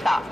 でした。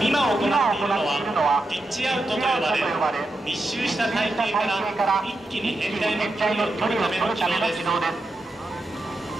今行っているのはピッチアウトと呼ばれ密集した体型から一気に変態の距離を取るための軌道です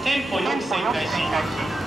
テンポよく旋回し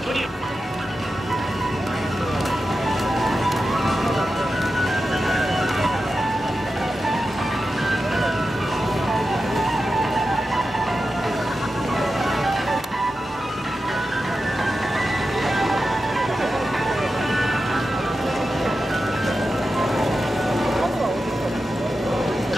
距離を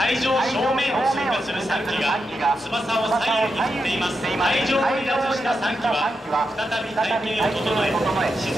会場正面を通過する3機が翼を左右に振っています。会場を離脱した3機は再び体形を整え静